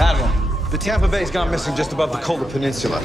The Tampa Bay's gone missing just above the Kola Peninsula.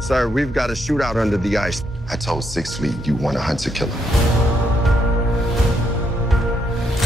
Sir, we've got a shootout under the ice. I told Six Fleet you want to hunt a hunter killer.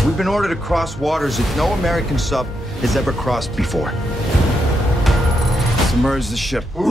We've been ordered to cross waters that no American sub has ever crossed before. Submerge the ship. We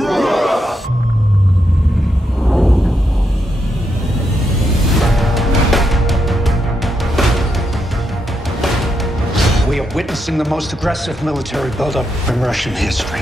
witnessing the most aggressive military buildup in Russian history.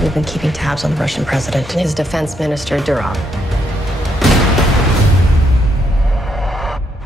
We've been keeping tabs on the Russian president and his defense minister, Durov.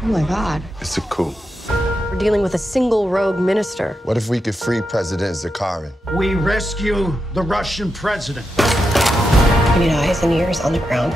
Oh my God. It's a coup. We're dealing with a single rogue minister. What if we could free President Zakharin? We rescue the Russian president. We need eyes and ears on the ground.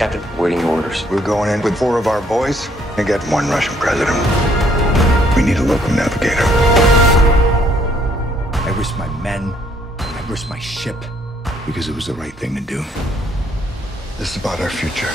Captain, waiting your orders. We're going in with four of our boys and get one Russian president. We need a local navigator. I risked my men. I risked my ship. Because it was the right thing to do. This is about our future.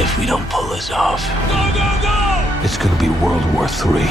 If we don't pull this off, go, go, go! It's gonna be World War III.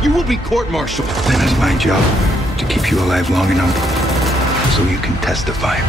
You will be court-martialed. Then it's my job to keep you alive long enough so you can testify.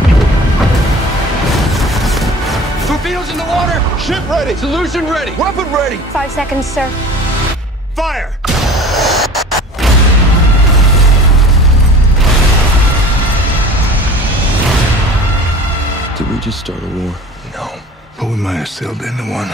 Torpedoes in the water! Ship ready! Solution ready! Weapon ready! Five seconds, sir. Fire! Did we just start a war? No, but we might have sailed into one.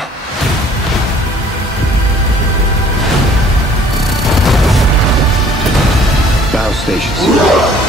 Battle stations.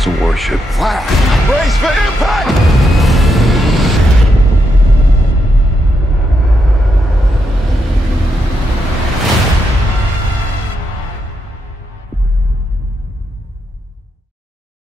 That's a warship. Brace for impact!